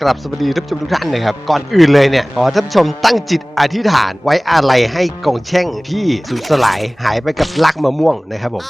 กราบสวัสดีท่านผู้ชมทุกท่านนะครับ ก่อนอื่นเลยเนี่ย ขอท่านผู้ชมตั้งจิตอธิษฐานไว้อาลัยให้กองแช่งที่สูญสลายหายไปกับลักมะม่วงนะครับผม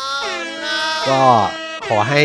ก็ขอให้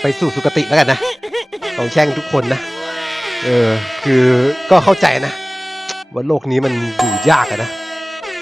ไปสู่สุคติแล้วกันนะกองแช่งทุกคนนะ เออ คือก็เข้าใจนะ ว่าโลกนี้มันอยู่ยากนะ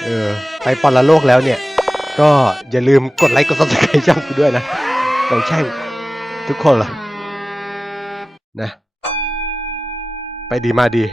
เออ ไปปรโลกแล้วเนี่ย ก็อย่าลืมกดไลค์กดซับสไครต์ช่องกูด้วยนะกองแช่งทุกคนล่ะนะ ไปดีมาดี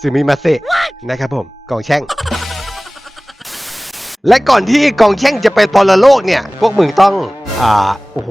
ซึมิมาเซะนะครับผมกองแช่ง และก่อนที่กองแช่งจะไปปรโลกเนี่ย พวกมึงต้อง อ่า โอ้โห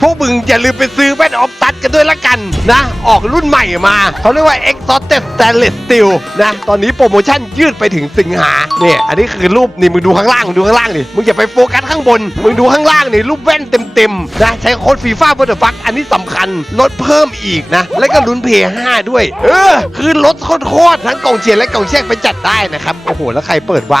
พวกมึงอย่าลืมไปซื้อแว่นออฟตั ดกันด้วยละกันนะ ออกรุ่นใหม่มา เขาเรียกว่า Exhausted Stainless Steel นะ ตอนนี้โปรโมชั่นยืดไปถึงสิงหาเนี่ยอันนี้คือรูปนี่มึงดูข้างล่างมึงดูข้างล่างดิมึงอย่าไปโฟกัสข้างบน มึงดูข้างล่างนี่รูปแว่นเต็มๆนะใช้โค้ดฟีฟ่าเบอร์ฟักอันนี้สำคัญลดเพิ่มอีกนะ แล้วก็ลุ้นเพย์5ด้วย เออ คือลดโคตรๆทั้งกองเชียร์และกองแช่งไปจัดได้นะครับโอ้โหแล้วใครเปิดวา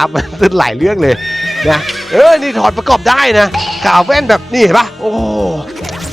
ร์ปมันซื้อหลายเรื่องเลยนะเออ นี่ถอดประกอบได้นะข่าวแว่นแบบนี่เห็นปะโอ้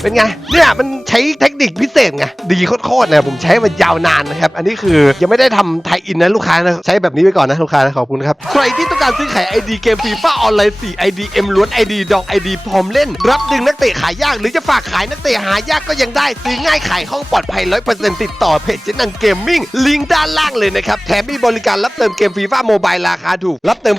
เป็นไง เนี่ยมันใช้เทคนิคพิเศษไง ดีโคตรๆนะผมใช้มายาวนานนะครับ อันนี้คือยังไม่ได้ทำไทยอินนะลูกค้านะ ใช้แบบนี้ไปก่อนนะลูกค้านะขอบคุณครับ ใครที่ต้องการซื้อขาย ID เกมฟีฟ่าออนไลน์4 ID M ล้วน ID ดอง ID พร้อมเล่น รับดึงนักเตะขายยาก หรือจะฝากขายนักเตะหายากก็ยังได้ ซื้อง่ายขายห้องปลอดภัย100%ติดต่อเพจเจนันเกมมิ่งลิงก์ด้านล่างเลยนะครับแถมมีบริการรับเติมเกมฟีฟ่าโมบายราคาถูกรับเติม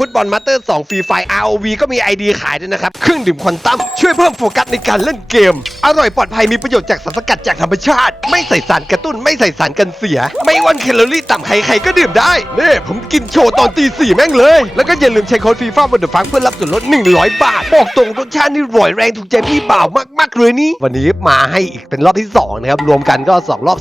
ฟุตบอลมาสเตอร์2ฟรีไฟ ROV ก็มี ID ขายด้วยนะครับเครื่องดื่มควอนตัมช่วยเพิ่มโฟกัสในการเล่นเกมอร่อยปลอดภัยมีประโยชน์จากสารสกัดจากธรรมชาติ ไม่ใส่สารกระตุ้นไม่ใส่สารกันเสีย ไม่อ้วันแคลอรี่ต่ำใครๆก็ดื่มได้นี่ผมกินโชว์ตอนตีสี่แม่งเลย แล้วก็อย่าลืมใช้โค้ดฟีฟ่าบนเดอะฟังเพื่อรับส่วนลด 100 บาท บอกตรงรสชาตินี่ร่อยแรงถูกใจพี่บ่าวมากๆเลยนี่ วันนี้มาให้อีกเป็นรอบที่สองนะครับ รวมกันก็ 2 รอบ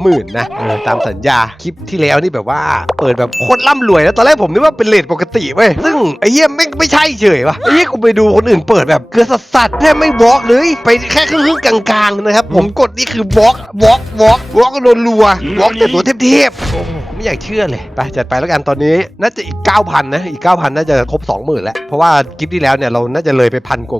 20,000 นะเออตามสัญญาคลิปที่แล้วนี่แบบว่า เปิดแบบโคตรร่ำรวยนะตอนแรกผมนึกว่าเป็นเลทปกติเว้ยซึ่งไอ้เหี้ยไม่ไม่ใช่เฉยวะไอ้เหี้ยกูไปดูคนอื่นเปิดแบบเกลือสัสๆแทบไม่วอล์กเลย ไปแค่ครึ่งๆกลางๆนะครับ ผมกดนี่คือวอล์กวอล์กวอล์กวอล์กรัวๆวอล์กแต่ตัวเทพๆโอ้โหกูไม่อยากเชื่อเลยไปจัดไปแล้วกันตอนนี้น่าจะอีก 9,000 นะ อีก 9,000 น่าจะครบ 20,000 แล้ว เพราะว่าคลิปที่แล้วเนี่ยเราน่าจะเลยไปพันก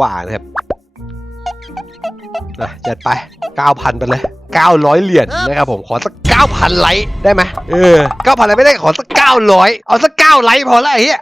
ว่าๆนะครับนะจัดไป 9,000 ไปเลย 900 เหรียญนะครับผมขอสัก 9,000 ไลค์ได้ไหมเออ 9,000 ไลค์ไม่ได้ขอสัก 900 เอาสัก 9 ไลค์พอละไอ้เหี้ย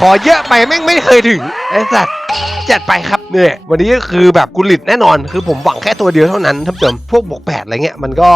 ขอเยอะไปแม่งไม่เคยถึงไอ้สัตว์จัดไปครับเนี่ยวันนี้ก็คือแบบกุลิตแน่นอน คือผมหวังแค่ตัวเดียวเท่านั้นท่านผู้ชมพวกบวกแปดอะไรเงี้ยมันก็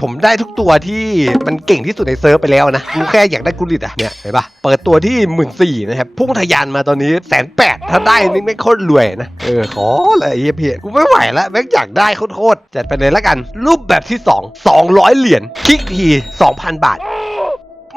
ผมได้ทุกตัวที่มันเก่งที่สุดในเซิร์ฟไปแล้วนะกูแค่อยากได้กุลิตอะเนี่ยเห็นปะเปิดตัวที่หมื่นสี่นะครับพุ่งทะยานมาตอนนี้แสนแปดถ้าได้นี่ไม่โคตรรวยนะเออขอเลยไอ้เหี้ยพี่กูไม่ไหวแล้วแม่งอยากได้โคตรจัดไปเลยละกัน รูปแบบที่สองสองร้อยเหรียญคลิกทีสองพันบาท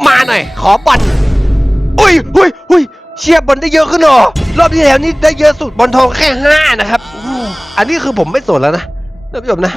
มาหน่อยขอบอลอุ้ยอุ้ยอุ้ย เชียร์บอลได้เยอะขึ้นเหรอรอบที่แล้วนี่ได้เยอะสุดบอลทองแค่5นะครับอู้อันนี้คือผมไม่สนแล้วนะท่านผู้ชมนะ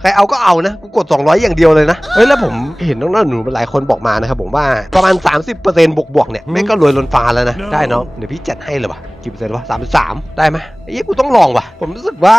ใครเอาก็เอานะกูกด 200 อย่างเดียวเลยนะ เฮ้ยแล้วผมเห็นน้องๆหนูหลายคนบอกมานะครับผมว่าประมาณ 30%บวกบวกๆเนี่ยแม่งก็รวยล้นฟ้าแล้วนะ ได้น้องเดี๋ยวพี่จัดให้เลยวะกี่เปอร์เซ็นต์วะ33ได้ไหมไอ้ยี่กูต้องลองว่ะผมรู้สึกว่า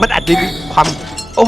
มันอาจจะมีความ โอ้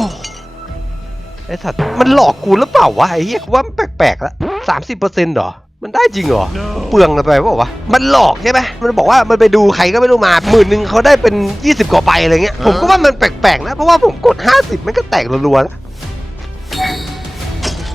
ไอ้สัตว์มันหลอกกูหรือเปล่าวะไอ้เหี้ยกูว่ามันแปลกๆแล้วสามสิบเปอร์เซ็นต์เหรอ มันได้จริงเหรอเปลืองไปเปล่าวะ มันหลอกใช่ไหมมันบอกว่ามันไปดูใครก็ไม่รู้มาหมื่นหนึ่งเขาได้เป็น 20 กว่าใบอะไรเงี้ย ผมก็ว่ามันแปลกๆนะ เพราะว่าผมกด 50 มันก็แตกรัวๆนะ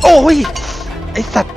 โอ้ย ไอสัตว์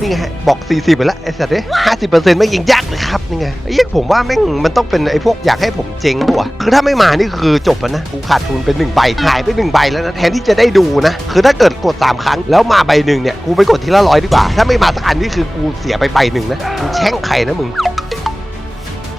นี่ไงบอก 40ไปแล้วไอสัตว์เนี่ยห้าสิบเปอร์เซ็นต์ไม่ยิงยากเลยครับนี่ไงไอ้เหี้ยผมว่าแม่งมันต้องเป็นไอ้พวกอยากให้ผมเจ๊งปะวะคือถ้าไม่มานี่คือจบแล้วนะกูขาดทุนเป็นหนึ่งใบหายไปหนึ่งใบแล้วนะแทนที่จะได้ดูนะ คือถ้าเกิดกด 3 ครั้งแล้วมาใบหนึ่งเนี่ยกูไปกดทีละร้อยดีกว่า ถ้าไม่มาสักอันนี่คือกูเสียไปใบหนึ่งนะกูแช่งใครนะมึง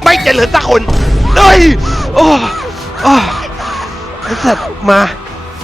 ไม่เจริญสักคนเอ้ยโอ้โอ้ไอ้สัตว์มา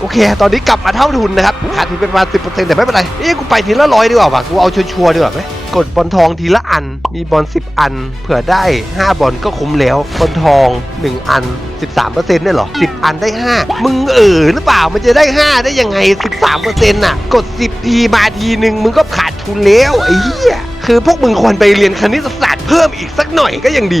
โอเค ตอนนี้กลับมาเท่าทุนนะครับขาดทุนเป็นประมาณสิแต่ไม่เป็นไร เอ้ยกูไปทีละร้อยดีกว่าว่ะกูเอาชัวร์ๆดีกว่าไหมกดบอลทองทีละอัน มีบอล10 อัน เผื่อได้ 5 บอลก็คุ้มแล้ว บอลทอง 1 อัน 13เปอร์เซ็นต์เนี่ยหรอ 10 อันได้ 5 มึงเออหรือเปล่า มันจะได้ 5 ได้ยังไง 13เปอร์เซ็นต์น่ะ กด 10 ทีมาทีหนึ่งมึงก็ขาดทุนแล้วไอ้เหี้ย คือพวกมึงควรไปเรียนคณิตศาสตร์เพิ่มอีกสักหน่อยก็ยังดี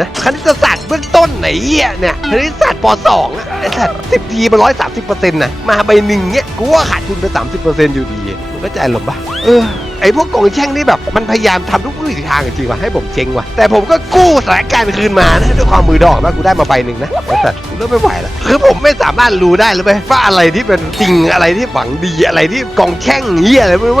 นะ คณิตศาสตร์เบื้องต้นไหนเหี้ยเนี่ยคณิตศาสตร์ป .2 อะไอ้สัตว์สิบทีมาร้อยสามสิบเปอร์เซ็นต์นะมาใบหนึ่งเนี่ยกูว่าขาดทุนไปสามสิบเปอร์เซ็นต์อยู่ดีมึงก็ใจหลบปะเออไอ้พวกกองแช่งนี่แบบมันพยายามทำทุกวิถีทางจริงว่ะให้ผมเจ๊งว่ะแต่ผมก็กู้สถานการณ์คืนมานะด้วยความมือดอกว่ากูได้มาใบหนึ่งนะแต่กูเริ่มไม่ไหวแล้วคือผมไม่สามารถรู้ได้เลยเว้ยว่าอะไรที่เป็นจริงอะไรที่หวังดีอะไรที่กองแช่งเหี้ยอะไรไม่ไ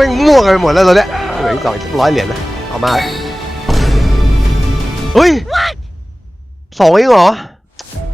ม่มั่วกันไปหมดแล้วตอนเนี้ยเหลืออีกสองร้อยเหรียญนะ เอามาเฮ้ยสองเองเหรอ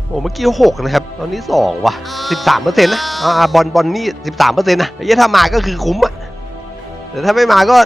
โอ้เมื่อกี้หกนะครับ ตอนนี้สองว่ะสิบสามเปอร์เซ็นต์นะอ่าบอลบอลนี่สิบสามเปอร์เซ็นต์นะไอ้เหี้ยถ้ามาก็คือคุ้มอะแต่ถ้าไม่มาก็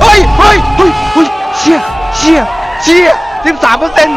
เฮ้ยเฮ้ยเฮ้ยเฮ้ยเชี่ยเชี่ยเชี่ยสิบสามเปอร์เซ็นต์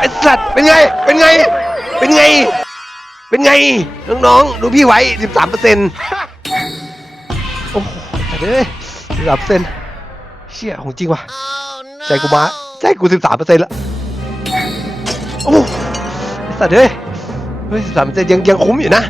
ไอ้สัตว์เป็นไงเป็นไง เป็นไง เป็นไง น้องๆ ดูพี่ไว้สิบสามเปอร์เซ็นต์โอ้โหแต่เด้สิบสามเปอร์เซ็นต์ เชี่ยของจริงว่ะใจกูมาใจกูสิบสามเปอร์เซ็นต์ละโอ้ไอ้สัตว์เฮ้ยเฮ้ยสิบสามเปอร์เซ็นต์ยังยังคุ้มอยู่นะ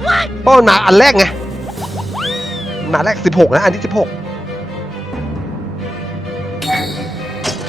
เพราะมันมาอันแรกไงมาแรกสิบหกนะอันที่สิบหก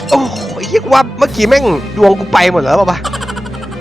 โอ้โหไอ้เหี้ยกูว่าเมื่อกี้แม่งดวงกูไปหมดแล้วป่ะปะ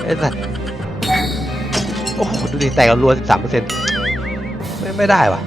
ไอ้สัตว์โอ้โหดูดิแต่กันรัวสิบสามเปอร์เซ็นต์ไม่ไม่ได้ว่ะ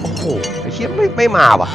โอ้โหไอ้ เหี้ยไม่ไม่มาว่ะ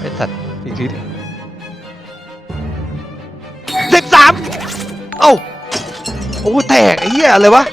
ไอ้สัตว์อีกทีดิสิบสามเอ้าโอ้แตกไอ้เหี้ยอะไรวะ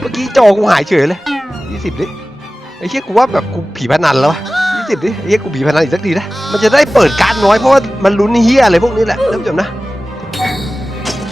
เมื่อกี้จอกูหายเฉยเลยยี่สิบดิไอ้เหี้ยกูว่าแบบกูผีพนันแล้ววะยี่สิบดิไอ้เหี้ยกูผีพนันอีกสักทีนะมันจะได้เปิดการ์ดน้อยเพราะว่ามันลุ้นเหี้ยอะไรพวกนี้แหละท่านผู้ชมนะ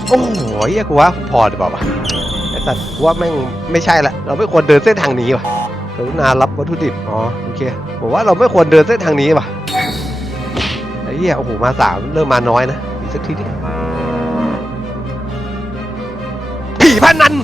โอ้โหเหี้ยกูว่าพอดีกว่าวะไอ้สัตว์กูว่าแม่งไม่ใช่ละเราไม่ควรเดินเส้นทางนี้ว่ะกรุณารับวัตถุดิบอ๋อ เคผมว่าเราไม่ควรเดินเส้นทางนี้ว่ะไอ้เหี้ยโอ้โหมาสามเริ่มมาน้อยนะอีกสักทีดิผีพันนัน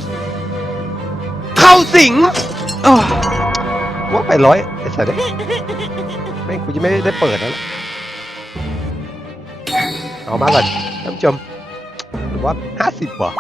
เข้าสิงว่าไปร้อยไอ้สัตว์เอ้ยแม่งกูจะไม่ได้เปิดแล้วเอามาก่อนท่านผู้ชมหรือว่าห้าสิบวะ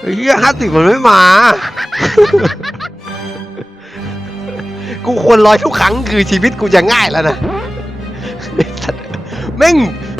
ไอ้เหี้ยห้าสิบมันไม่มา กูควรรอยทุกครั้งคือชีวิตกูจะง่ายแล้วนะไอสัตว์แม่ง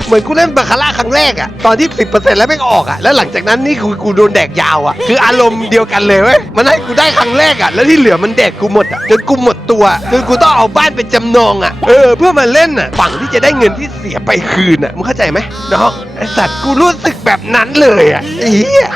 เหมือนกูเล่นบาคาร่าครั้งแรกอะตอนที่สิบเปอร์เซ็นต์แล้วแม่งออกอะแล้วหลังจากนั้นนี่กูกูโดนแดกยาวอะคืออารมณ์เดียวกันเลยเว้ยมันให้กูได้ครั้งแรกอะแล้วที่เหลือมันแดกกูหมดอะจนกูหมดตัวจนกูต้องเอาบ้านไปจำนองอะเออเพื่อมาเล่นอะฝั่งที่จะได้เงินที่เสียไปคืนอะมึงเข้าใจไหมน้องไอสัตว์กูรู้สึกแบบนั้นเลยอะไอ้เหี้ย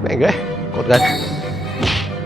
แม่งเอ้ยกดกัน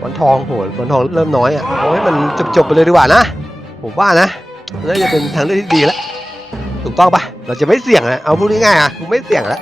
วันทองโหวันทองเริ่มน้อยอะเอาให้มันจบๆไปเลยดีกว่านะ ผมว่านะน่าจะเป็นทางเลือกที่ดีแล้วถูกต้องปะเราจะไม่เสี่ยงนะเอาพูดง่ายๆอะกูไม่เสี่ยงแล้ว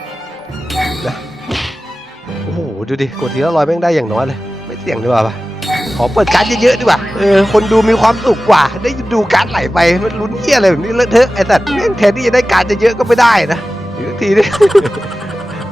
นะโอ้โหดูดิกดทีละร้อยแม่งได้อย่างน้อยเลย ไม่เสี่ยงดีกว่าปะขอเปิดการ์ดเยอะๆดีกว่าเออคนดูมีความสุขกว่า ได้ดูการ์ดไหลไปมันลุ้นเหี้ยอะไรแบบนี้เลอะเทอะไอ้สัตว์แม่งแทนที่จะได้การ์ดเยอะๆก็ไม่ได้นะอีกทีดิ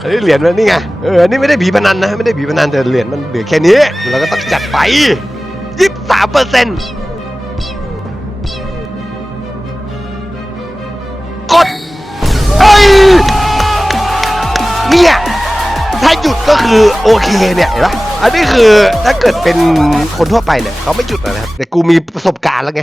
อันนี้เหรียญมันนี่ไง เออ นี่ไม่ได้ผีพนันนะ ไม่ได้ผีพนันแต่เหรียญมันเหลือแค่นี้ เราก็ต้องจัดไปยี่สิบสามเปอร์เซ็นต์กดเฮ้ยเนี่ย ถ้าหยุดก็คือโอเคเนี่ย เห็นปะอันนี้คือถ้าเกิดเป็นคนทั่วไปเนี่ยเขาไม่หยุดนะครับ แต่กูมีประสบการณ์แล้วไง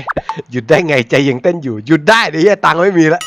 หยุดได้ไงใจยังเต้นอยู่ หยุดได้เดี๋ยวเหี้ยตังค์ไม่มีแล้ว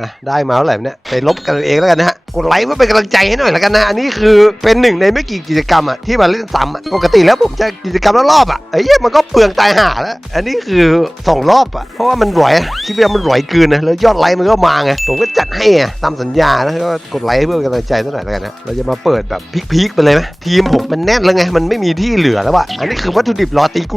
อะได้มาเท่าไหร่เนี่ยไปลบกันเองแล้วกันนะฮะกดไลค์เพื่อเป็นกำลังใจให้หน่อยแล้วกันนะอันนี้คือเป็นหนึ่งในไม่กี่กิจกรรมอะที่มาเล่นซ้ำอะปกติแล้วผมจะกิจกรรมละรอบอะไอ้เหี้ยมันก็เปลืองตายห่าแล้ว อันนี้คือสองรอบอะเพราะว่ามันร่อยคลิปเดียวมันร่อยเกินนะแล้วยอดไลค์มันก็มาไงผมก็จัดให้อะตามสัญญานะก็กดไลค์เพื่อเป็นกำลังใจสักหน่อยแล้วกันนะเราจะมาเปิดแบบพีคๆไปเลยไหมทีมผมมันแน่นแล้วไงมันไม่มีที่เหลือแล้วอะอันนี้คือวัตถุดิบรอตีกุ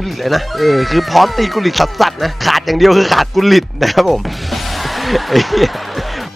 ลิตเลยนะเออคือพร้อมตีกุลิตสัสๆนะขาดอย่างเดียวคือขาดกุลิตนะครับผม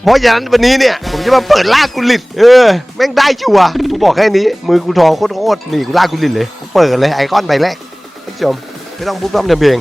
เพราะฉะนั้นวันนี้เนี่ยผมจะมาเปิดล่ากุลิตเออแม่งได้ชัวร์กูบอกแค่นี้ มือกูทองโคตรๆนี่กูล่ากุลิตเลยกูเปิดเลยไอคอนใบแรกท่านผู้ชมไม่ต้องพูดพร่ำทำเพลง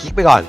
คลิกไปก่อน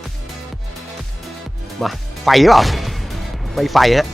มาไฟหรือเปล่าไม่ไฟฮะ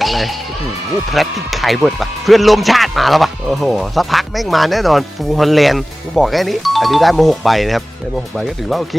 ยังไงโอ้โหแพลตติกไข่เบิดปะเพื่อนลมชาติมาแล้วปะโอ้โหสักพักแม่งมาแน่นอนฟูฮอลแลนด์กูบอกแค่นี้ อันนี้ได้มาหกใบนะครับ ได้มาหกใบก็ถือว่าโอเค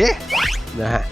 นะฮะ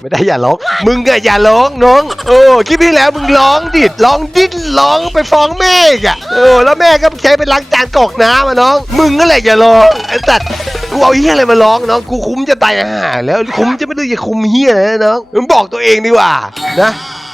ไม่ได้อย่าร้องมึงก็อย่าร้องน้องโอ้คลิปที่แล้วมึงร้องดิดร้องดิ้นร้องไปฟ้องแม่อีกอะโอ้แล้วแม่ก็ใช้ไปล้างจานกรอกน้ำอะน้อง มึงนั่นแหละอย่าร้องไอ้สัตว์กูเอาเฮียอะไรมาร้องน้องกูคุ้มจะตายห่าแล้วคุ้มจะไม่รู้จะคุ้มเฮียอะไรนะน้องมึงบอกตัวเองดีกว่านะ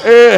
เออ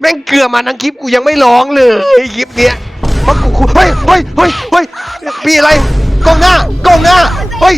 แม่งเกลือมาทั้งคลิปกูยังไม่ร้องเลยคลิปเนี้ยเพราะกูกูเฮ้ยเฮ้ยเฮ้ยเฮ้ยพี่อะไรกองหน้ากองหน้าเฮ้ย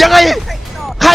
ยังไงใคร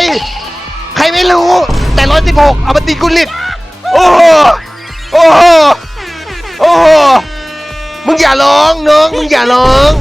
ใครไม่รู้ แต่ร้อยสิบหกเอามาตีกุลิตโอ้โหโอ้โหโอ้โหมึงอย่าร้องน้องมึงอย่าร้อง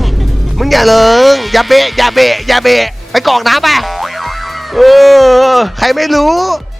มึงอย่าร้องอย่าเบะอย่าเบะอย่าเบะไปกรอกน้ำไปเออใครไม่รู้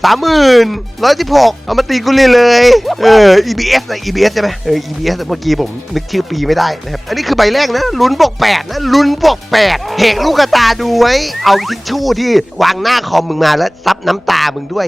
สามหมื่นร้อยสิบหกเอามาตีกุลีเลย เออ EBS นะ EBS ใช่ไหมเออ EBS เมื่อกี้ผมนึกชื่อปีไม่ได้นะครับ อันนี้คือใบแรกนะ ลุ้นบวกแปดนะ ลุ้นบวกแปดเหกลูกตาดูไว้ เอาทิชชู่ที่วางหน้าคอมมึงมาแล้วซับน้ำตามึงด้วย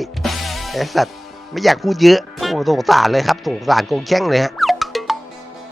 ไอ้สัตว์ไม่อยากพูดเยอะ โอ้สงสารเลยครับสงสารโกงแช่งเลยฮะ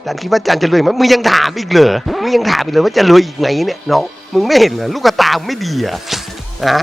จันคิดว่าจันจะรวยไหมมึงยังถามอีกเหรอ มึงยังถามอีกเลยว่าจะรวยอีกไงเนี่ยน้อง มึงไม่เห็นเหรอลูกตามึงไม่ดีเหรอะอะ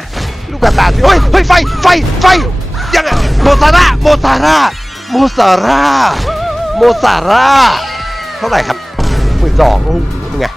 ลูกกระตาสิเฮ้ยเฮ้ยไฟไฟไฟยังไงโมซาร่าโมซาร่าโมซาร่าโมซาร่าเท่าไหร่ครับหมื่นสองโอ้โหเป็นไง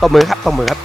ตบมือครับตบมือครับ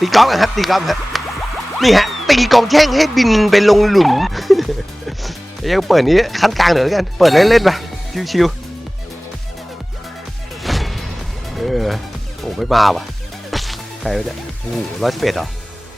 ตีกอล์ฟกันครับตีกอล์ฟครับนี่ฮะตีกองแช่งให้บินไปลงหลุมยังเปิดนี้ขั้นกลางเดี๋ยวแล้วกัน เปิดเล่นๆไปชิวๆเออโอ้ไม่มาว่ะใครวะเนี่ยโอ้ร้อยสิบเอ็ดเหรอ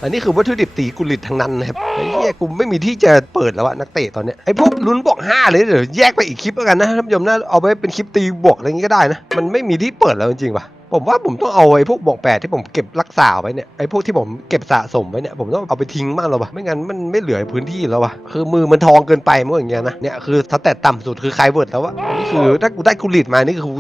อันนี้คือวัตถุดิบตีกุลิตทั้งนั้นนะครับไอ้เหี้ยกูไม่มีที่จะเปิดแล้วอะนักเตะตอนเนี้ยไอ้พวกลุ้นบวกห้าเลยเดี๋ยวแยกไปอีกคลิปแล้วกันนะท่านผู้ชมนะเอาไปเป็นคลิปตีบวกอะไรอย่างงี้ก็ได้นะมันไม่มีที่เปิดแล้วจริงๆป่ะ ผมว่าผมต้องเอาไอ้พวกบวกแปดที่ผมเก็บรักษาไว้เนี่ยไอ้พวกที่ผมเก็บสะสมไว้เนี่ยผมต้องเอาไปทิ้งบ้างแล้ววะไม่งั้นมันไม่เหลือพื้นที่แล้ววะคือมือมันทองเกินไปมั้งอย่างเงี้ยนะเนี่ยคือสแตตต่ำสุดคือไคเวิร์ดแล้ววะนี่คือถ้ากูได้กุลิตมานี่คือ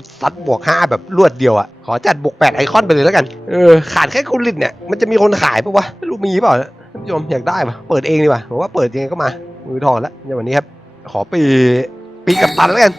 ซัดบวกห้าแบบรวดเดียวอะขอจัดบวกแปดไอคอนไปเลยแล้วกันเออขาดแค่กุลิตเนี่ยมันจะมีคนขายปะวะไม่รู้มีเปล่านะท่านผู้ชมอยากได้ปะเปิดเองดีกว่าผมว่าเปิดยังไงก็มา มือทองแล้วอย่างวันนี้ครับ ขอปีปีกับตันแล้วกัน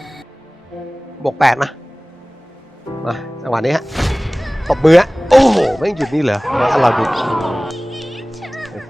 บวกแปดมา มาจังหวะนี้ฮะตบมือฮะโอ้โหไม่หยุดนี่เหรอมาเราดู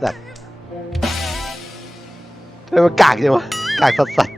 สัตว์ทำไมมันกากจังวะกากสัสสัส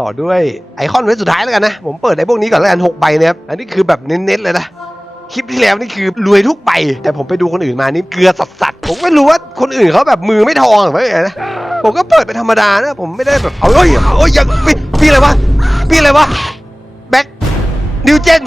ต่อด้วยไอคอนไว้สุดท้ายแล้วกันนะ ผมเปิดไอ้พวกนี้ก่อนแล้วกันหกใบเนี่ยครับ อันนี้คือแบบเน้นๆเลยนะคลิปที่แล้วนี่คือรวยทุกใบ แต่ผมไปดูคนอื่นมานี่เกลือสัสสัสผมไม่รู้ว่าคนอื่นเขาแบบมือไม่ทองหรือว่าไงนะผมก็เปิดเป็นธรรมดานะผมไม่ได้แบบเอาเอ้ยเอ้ยอยังปีอะไรวะปีอะไรวะแบ็คนิวเจน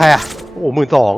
ครอะ โอ้หมื่นสอง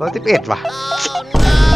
ร้อยสิบเอ็ดว่ะ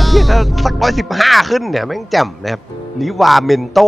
เหี้ยถ้าสักร้อยสิบห้าขึ้นเนี่ย แม่งแจ่มนะครับลิวาเมนโต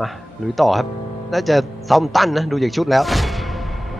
มาหรือต่อครับ น่าจะซอมตันนะ ดูจากชุดแล้ว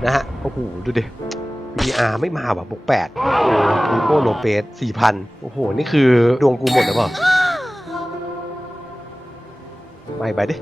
นะฮะ โอ้โห ดูดิ VR ไม่มาว่ะบวกแปดโอ้โหโโลเปสสี่พันโอ้โห นี่คือดวงกูหมดหรือเปล่าไม่ไปดิ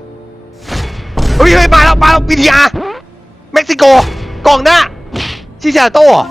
เฮ้ยเฮ้ยมาแล้วมาแล้ว VR เม็กซิ โกกองหน้า ชิชาโต้เหรอ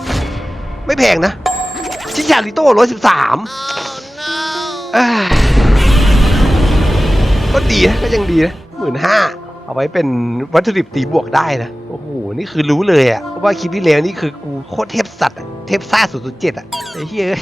ไม่แพงนะ ชิชาลิโต้ร้อยสิบสามก็ดีนะ ก็ยังดีนะหมื่นห้าเอาไว้เป็นวัตถุดิบตีบวกได้นะ โอ้โห นี่คือรู้เลยอะเพราะว่าคลิปที่แล้วนี่คือกูโคตรเทพสัตว์อะเทพซ่าสุดสุดเจ็ดอะไอ้เฮ้ยเอ้ย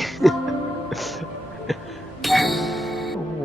โอ้โห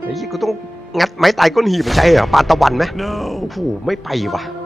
ไอ้เหี้ยกูต้องงัดไม้ตายก้นหีบมาใช่เหรอปานตะวันไหม No. โอ้โห ไม่ไปว่ะ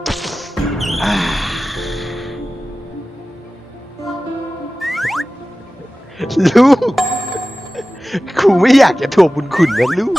อ่า ลูกกูไม่อยากจะทวงบุญคุณนะลูก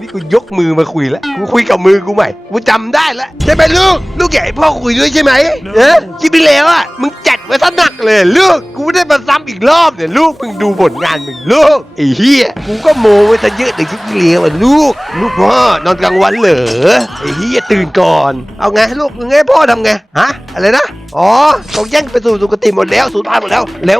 นี่กูยกมือมาคุยแล้ว กูคุยกับมือกูใหม่ กูจำได้แล้วใช่ไหมลูก ลูกอยากให้พ่อคุยด้วยใช่ไหมเออคิดไปแล้วอะ มึง ไว้ซะหนักเลยลูกกูไม่ได้มาซ้ำอีกรอบเนี่ยลูกมึงดูผลงานมึงลูกไอ้เหี้ยกูก็โมไว้ซะเยอะในคลิปที่แล้วอะลูก ลูกพ่อนอนกลางวันเหรอไอ้เหี้ยตื่นก่อน เอาไงลูกมึงให้พ่อทำไงฮะอะไรนะ อ๋อกองแย่งไปสู่สุคติหมดแล้วสูญพันธุ์หมดแล้ว แล้ว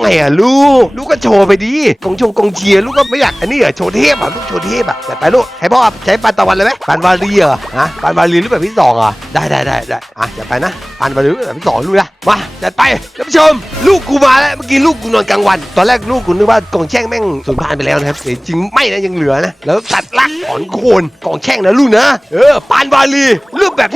ไงอะลูก ลูกก็โชว์ไปดิกองชงกองเชียร์ลูกก็ไม่อยากอันนี้เหรอโชว์เทพอะลูกโชว์เทพอะแต่ไปลูกให้พ่อใช้ปันตะวันเลยไหมปันวาลีเหรอฮะปันวาลีหรือแบบที่สองอะได้ได้ได้ได้อะจัดไปนะปันวาลีแบบที่สองลูกนะมาจัดไปท่านผู้ชม ลูกกูมาแล้วเมื่อกี้ลูกกูนอนกลางวัน ตอนแรกลูกกูนึกว่ากองแช่งแม่งสูญพันธุ์ไปแล้วนะครับแต่จริงไม่นะยังเหลือนะแล้วตัดลักถอนโคนกองแช่งนะลูกนะเออปานวาลีรูปแบบ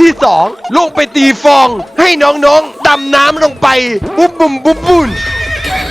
ที่สองลงไปตีฟองให้น้องๆดำน้ำลงไปบุ้มบุ้มบุ้มบุ้น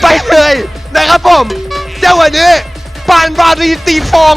ไปเลยนะครับผมเจ้าวันนี้ปานบารีตีฟอง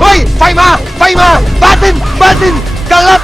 เฮ้ย ไฟมา ไฟมา บาติน บาตินกันรับ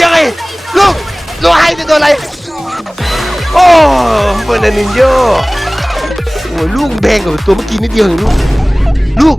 ยังไง ลูกลูกให้เป็นตัวอะไร โอ้เฟอร์นันดินโยโอ้ลูกแพงกว่าตัวเมื่อกี้นิดเดียวเองลูก ลูก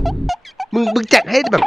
มึงมึงจัดให้แบบ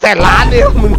แสนล้านเลยมึง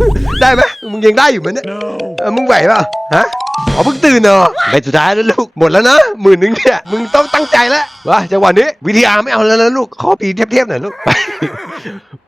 ได้ไหมมึงยังได้อยู่ไหมเนี่ย No. เออมึงไหวเปล่าฮะ อ๋อเพิ่งตื่นเนาะใบสุดท้ายแล้วลูก หมดแล้วนะหมื่นหนึ่งเนี่ยมึงต้องตั้งใจแล้วว่าจังหวะนี้วิทยาไม่เอาแล้วนะลูกขอปีเทียบๆหน่อยลูกไป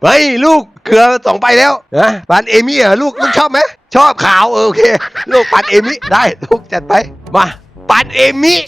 ไปลูกเกลือสองไปแล้วนะปานเอมี่เหรอลูกลูกชอบไหมชอบขาวเออโอเค ลูกปานเอมี่ได้ลูกจัดไปมาปานเอมี่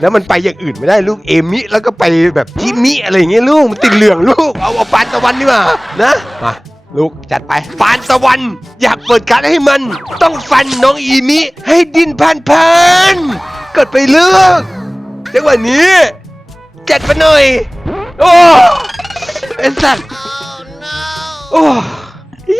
แล้วมันไปอย่างอื่นไม่ได้ลูกเอมี่แล้วก็ไปแบบจิมิอะไรอย่างเงี้ยลูกมันติดเหลืองลูกเอาเอาปานตะวันนี่มานะมา ลูกจัดไปฟานตะวัน อยากเปิดการให้มัน ต้องฟันน้องอีมิให้ดิ้นพันพันๆกดไปเลือกจังหวะนี้จัดไปหน่อย โอ้เอ็นสัตว์โอ้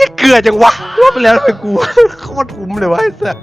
ยเกลือจังวะรอบไปแล้วไปกูโคตรคุ้มเลยวะไอ้สัส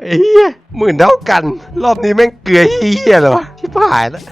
ไอ้เหี้ยหมื่นเท่ากัน รอบนี้แม่งเกลือเหี้ยเลยวะชิบหายแล้ว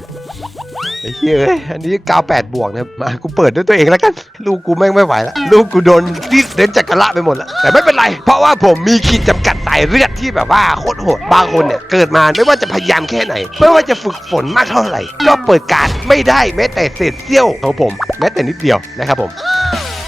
ไอ้เหี้ยเอ้ยอันนี้กาวแปดบวกนะมากูเปิดด้วยตัวเองแล้วกัน ลูกกูแม่งไม่ไหวแล้วลูกกูโดนดิสเดนจักระละไปหมดแล้วแต่ไม่เป็นไร เพราะว่าผมมีขีดจำกัดสายเลือดที่แบบว่าโคตรโหดบางคนเนี่ยเกิดมาไม่ว่าจะพยายามแค่ไหน ไม่ว่าจะฝึกฝนมากเท่าไหร่ ก็เปิดการไม่ได้แม้แต่เศษเสี้ยวของผม แม้แต่นิดเดียวนะครับผม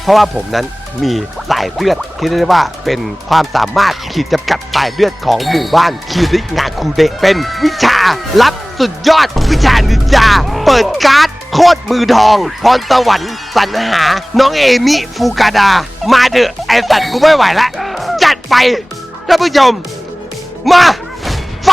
เพราะว่าผมนั้น มีสายเลือดที่เรียกได้ว่าเป็นความสามารถขีดจำกัดสายเลือดของหมู่บ้านคีริงาคูเดะเป็นวิชาลับสุดยอดวิชานินจา เปิดการ์ดโคตรมือทอง พรสวรรค์สรรหา น้องเอมิฟูกาดา มาเถอะไอสัตว์กูไม่ไหวละ จัดไปท่านผู้ชม มา ไฟ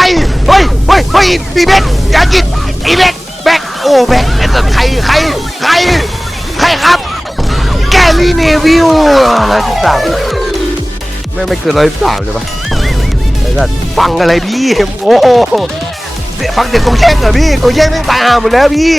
เฮ้ยเฮ้ยเฮ้ยอีเบ็กยากินอีเบ็กแบกโอ้แบกไอสัตว์ใครใครใครใครครับ แกลลี่เนวิลร้อยสิบสามไม่ไม่เกินร้อยสิบสามเลยปะไอ้สัตว์ฟังอะไรพี่ โอ้โหเสียฟังเด็กกงแช่งเหรอพี่กงแช่งแม่งตายห่าหมดแล้วพี่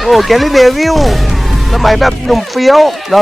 โอ้แกลลี่เนวิลสมัยแบบหนุ่มเฟี้ยว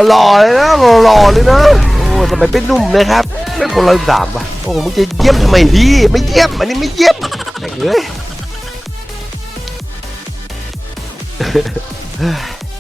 หล่อๆเลยนะหล่อๆเลยนะโอ้สมัยเป็นหนุ่มนะครับไม่คนร้อยสิบสามป่ะโอ้มึงจะเยี่ยมทำไมพี่ไม่เยี่ยมอันนี้ไม่เยี่ยมแม่งเอ้ย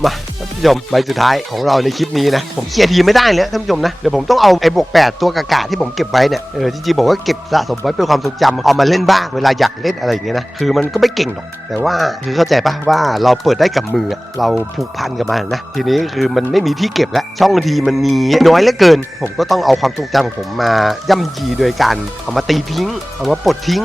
มาท่านผู้ชมใบสุดท้ายของเราในคลิปนี้นะ ผมเคลียร์ทีไม่ได้แล้วท่านผู้ชมนะ เดี๋ยวผมต้องเอาไอ้บวก8ตัวกากาที่ผมเก็บไว้เนี่ย เออจริงๆบอกว่าเก็บสะสมไว้เป็นความทรงจำเอามาเล่นบ้างเวลาอยากเล่นอะไรอย่างเงี้ยนะ คือมันก็ไม่เก่งหรอก แต่ว่าคือเข้าใจปะว่าเราเปิดได้กับมือเราผูกพันกับมันนะ ทีนี้คือมันไม่มีที่เก็บแล้วช่องทีมันมีน้อยเหลือเกิน ผมก็ต้องเอาความทรงจำของผมมาย่ำยีโดยการเอามาตีทิ้ง เอามาปลดทิ้ง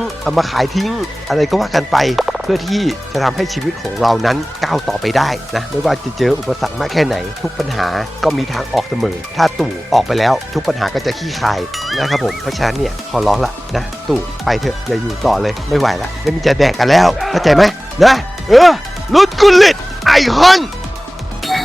เอามาขายทิ้ง อะไรก็ว่ากันไป เพื่อที่จะทำให้ชีวิตของเรานั้นก้าวต่อไปได้นะไม่ว่าจะเจออุปสรรคมากแค่ไหน ทุกปัญหาก็มีทางออกเสมอ ถ้าตู่ออกไปแล้ว ทุกปัญหาก็จะขี้คายนะครับผมเพราะฉะนั้นเนี่ยขอร้องละนะตู่ไปเถอะอย่าอยู่ต่อเลยไม่ไหวละไม่มีจะแดกกันแล้วเข้าใจไหมนะเออลุดกุลิตไอคอน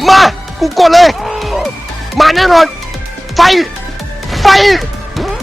มากูกดเลย มาแน่นอน ไฟ ไฟ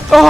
โอ้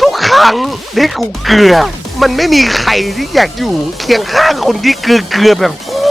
ทุกครั้งที่กูเกลือ มันไม่มีใครที่อยากอยู่เคียงข้างคนที่เกลือเกลือๆแบบกู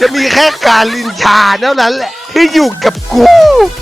จะมีแค่การลินชาเท่านั้นแหละ ที่อยู่กับกู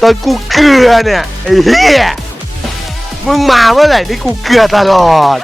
ตอนกูเกลือเนี่ยไอ้เหี้ยมึงมาเมื่อไหร่นี่กูเกลือตลอด